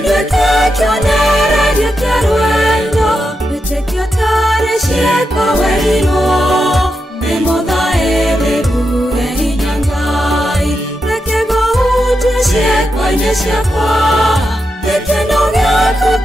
ndwĩtĩkĩonere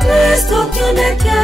kristo kĩoneke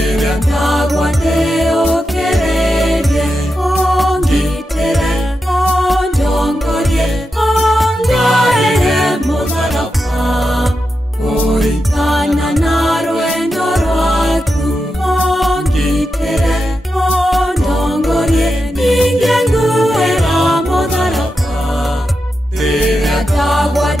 dog, what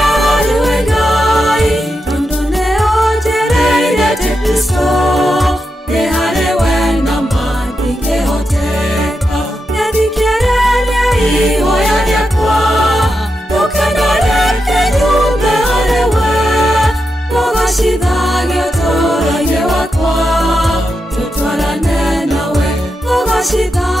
Sachidam.